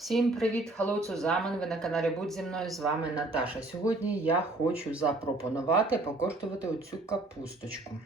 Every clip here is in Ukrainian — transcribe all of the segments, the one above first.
Всім привіт, hello Цузамен! Ви на каналі Будь зі мною, з вами Наташа. Сьогодні я хочу запропонувати покоштувати оцю капусточку.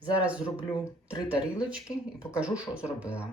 Зараз зроблю три тарілочки і покажу, що зробила.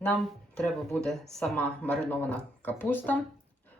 Нам треба буде сама маринована капуста.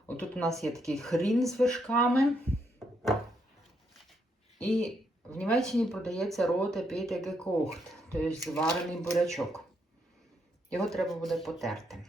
Отут у нас є такий хрін з вершками. І в Німеччині продається роте пейте гекохт, тобто зварений бурячок. Його треба буде потерти.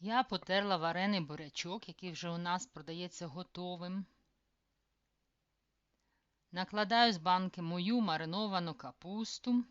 Я потерла варений бурячок, який вже у нас продається готовим. Накладаю з банки мою мариновану капусту.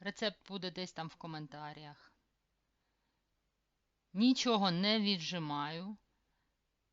Рецепт буде десь там в коментарях. Нічого не віджимаю,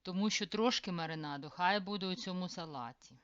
тому що трошки маринаду хай буде у цьому салаті.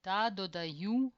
Та додаю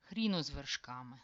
хріну з вершками.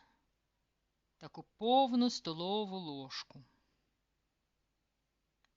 Таку повну столову ложку.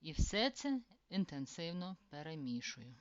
І все це інтенсивно перемішую.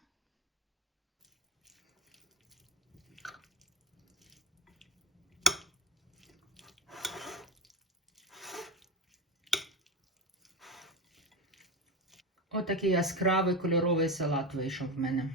Отакий яскравий кольоровий салат вийшов в мене.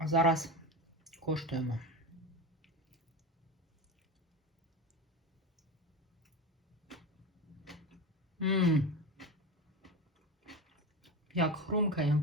А зараз коштуємо. Мм. Як хрумкає.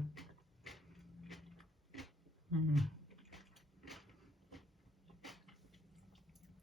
М.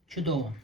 Чудово.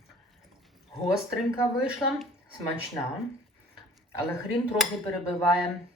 Гостренька вийшла, смачна, але хрін трохи перебиває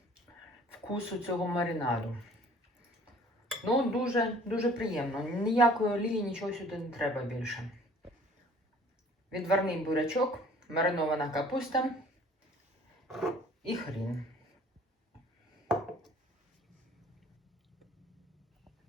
вкусу цього маринаду. Ну, дуже, дуже приємно. Ніякої олії, нічого сюди не треба більше. Відварний бурячок, маринована капуста і хрін.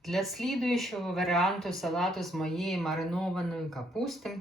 Для слідуючого варіанту салату з моєї маринованої капусти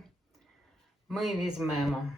ми візьмемо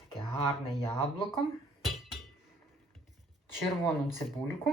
таке гарне яблуко, червону цибульку.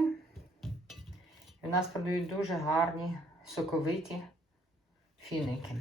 І у нас продають дуже гарні соковиті фіники.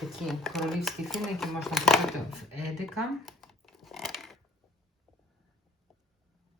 Такі королівські фіники можна купити в Едика.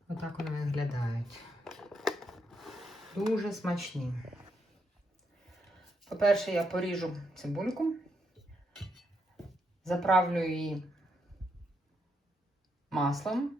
Отак вони виглядають. Дуже смачні. По-перше, я поріжу цибульку, заправлю її маслом,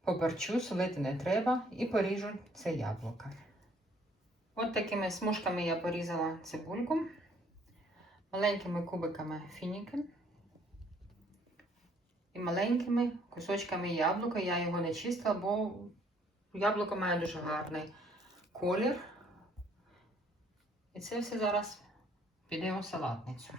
поперчу, солити не треба і поріжу це яблуко. От такими смужками я порізала цибульку, маленькими кубиками фініки і маленькими кусочками яблука. Я його не чистила, бо яблуко має дуже гарний колір. І це все зараз піде у салатницю.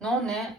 Ну, не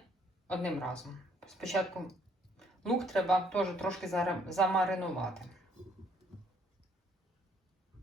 одним разом. Спочатку лук треба теж трошки замаринувати.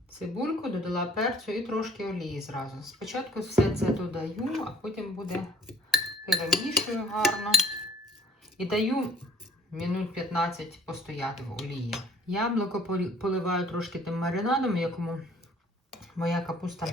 Цибульку додала перцю і трошки олії зразу. Спочатку все це додаю, а потім буде перемішую гарно. І даю минут 15 постояти в олії. Яблуко поливаю трошки тим маринадом, якому моя капуста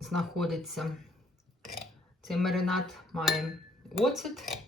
знаходиться. Цей маринад має оцет.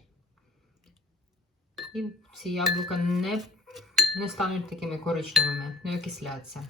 І ці яблука не, не стануть такими коричневими, не окисляться.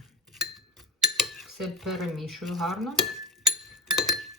Все перемішую гарно.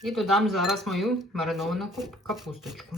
І додам зараз мою мариновану капусточку.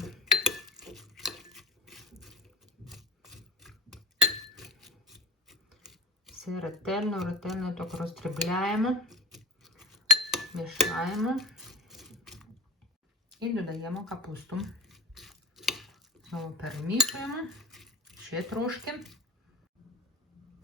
Все ретельно, ретельно так розтрібляємо, мішаємо і додаємо капусту. Знову перемішуємо ще трошки.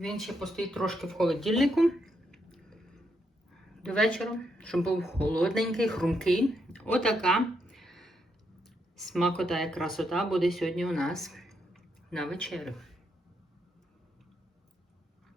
Він ще постоїть трошки в холодильнику до вечора, щоб був холодненький, хрумкий. Отака смакота і красота буде сьогодні у нас на вечерю.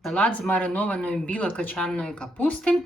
Салат з маринованої білокачанної капусти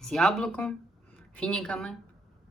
з яблуком, фініками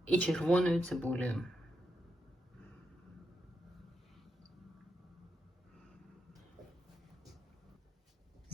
і червоною цибулею.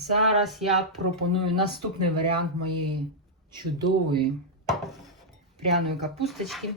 Зараз я пропоную наступний варіант моєї чудової пряної капусточки.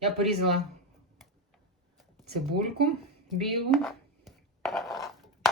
Я порізала цибульку білу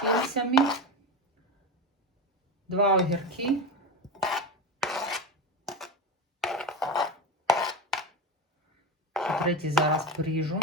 кільцями, два огірки. Третій зараз поріжу.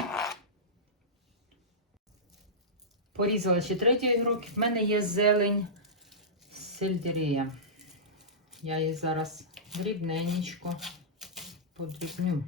Порізала ще третій огірок. В мене є зелень сельдерея. Я її зараз дрібненечко подрібню.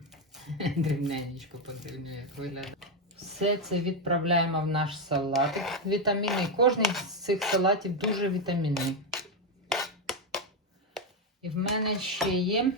Дрібненечко подрібню, як виглядає. Все це відправляємо в наш салатик. Вітаміни. Кожний з цих салатів дуже вітамінний. І в мене ще є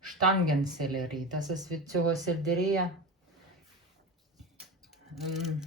штангенселері. Та це від цього сельдерія ем,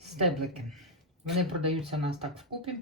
стеблики. Вони продаються у нас так вкупі.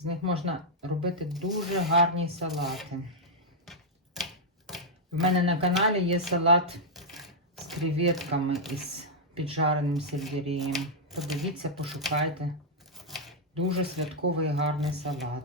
З них можна робити дуже гарні салати. В мене на каналі є салат з креветками із піджареним сельдереєм. Подивіться, пошукайте. Дуже святковий і гарний салат.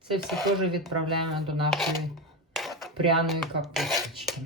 Це все теж відправляємо до нашої пряної капусточки.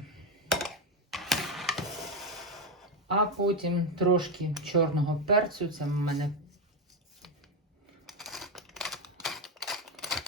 А потім трошки чорного перцю. Це в мене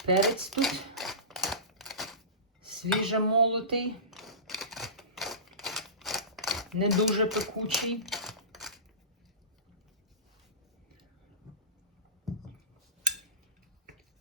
перець тут. Свіже молотий. Не дуже пекучий.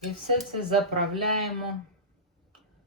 І все це заправляємо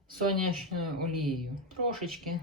сонячною олією. Трошечки.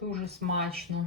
Дуже смачно.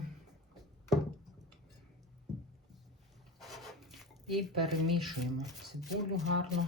І перемішуємо цибулю гарно,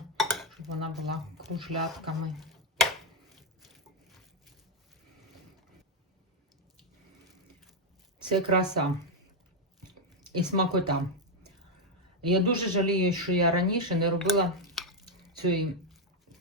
щоб вона була кружлятками. Це краса і смакота. Я дуже жалію, що я раніше не робила цієї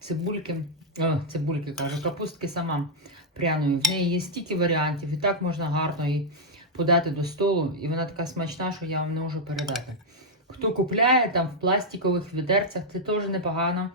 цибульки, о, цибульки кажу, капустки сама пряної. В неї є стільки варіантів, і так можна гарно її подати до столу. І вона така смачна, що я вам не можу передати. Хто купляє там в пластикових відерцях, це теж непогано.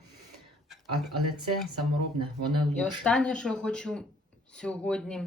А, але це саморобне, воно лучше. І останнє, що я хочу сьогодні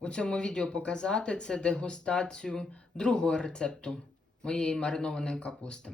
у цьому відео показати, це дегустацію другого рецепту моєї маринованої капусти.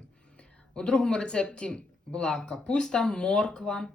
У другому рецепті була капуста, морква,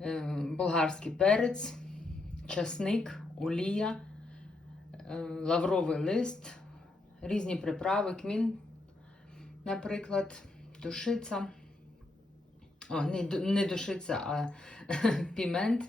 е, болгарський перець, часник, олія, е, лавровий лист, різні приправи, кмін, наприклад, душиця. О, не, не душиця, а пімент.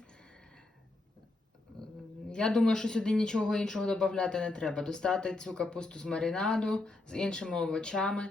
Я думаю, що сюди нічого іншого додати не треба. Достати цю капусту з маринаду, з іншими овочами.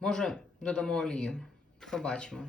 Може, додамо олію. Побачимо.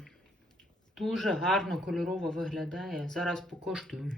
Дуже гарно кольорово виглядає. Зараз покоштую.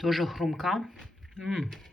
Дуже хрумка. м Осом,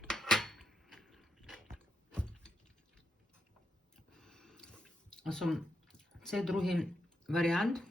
Це другий варіант.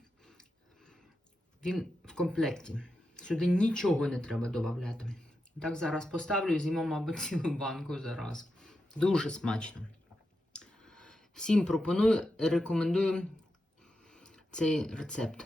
Він в комплекті. Сюди нічого не треба додати. Так, зараз поставлю і з'їмо, мабуть, цілу банку зараз. Дуже смачно. Всім пропоную рекомендую цей рецепт.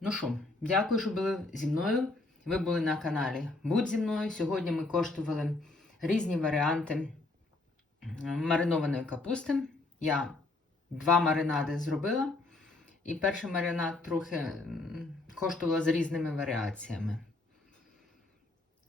Ну що, дякую, що були зі мною. Ви були на каналі Будь зі мною. Сьогодні ми коштували різні варіанти маринованої капусти. Я два маринади зробила. І перший маринад трохи коштувала з різними варіаціями.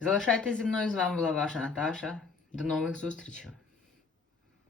Залишайтеся зі мною. З вами була ваша Наташа. До нових зустрічей!